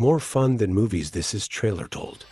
More fun than movies, this is Trailer Told,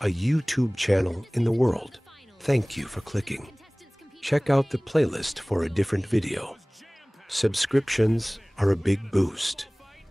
a YouTube channel in the world. Thank you for clicking. Check out the playlist for a different video. Subscriptions are a big boost.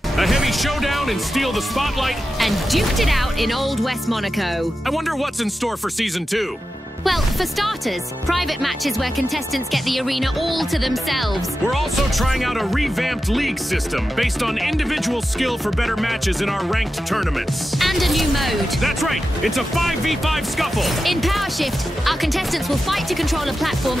A heavy showdown and steal the spotlight. and duked it out in Old West Monaco. I wonder what's in store for season two. Well, for starters, private matches where contestants get the arena all to themselves. We're also trying out a revamped league system based on individual skill for better matches in our ranked tournaments. And a new mode. That's right, it's a 5v5 scuffle. In Power Shift, our contestants will fight to control a platform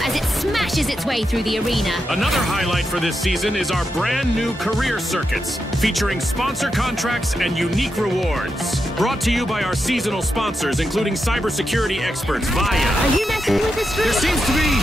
as it smashes its way through the arena. Another highlight for this season is our brand new career circuits, featuring sponsor contracts and unique rewards. Brought to you by our seasonal sponsors, including cybersecurity experts VAIIYA. Are you messing with us, There seems to be.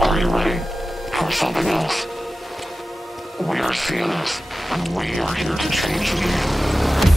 Are you ready for something else? We are CNS, and we are here to change the game.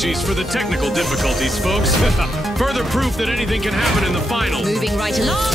Apologies for the technical difficulties, folks. Further proof that anything can happen in the final. Moving right along,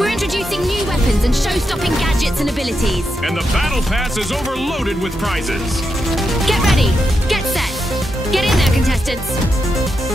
we're introducing new weapons and show-stopping gadgets and abilities. And the battle pass is overloaded with prizes. Get ready, get set, get in there, contestants.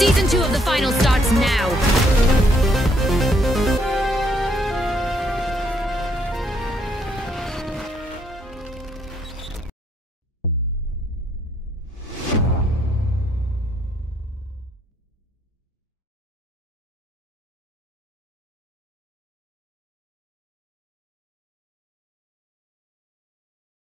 Season two of the final starts now.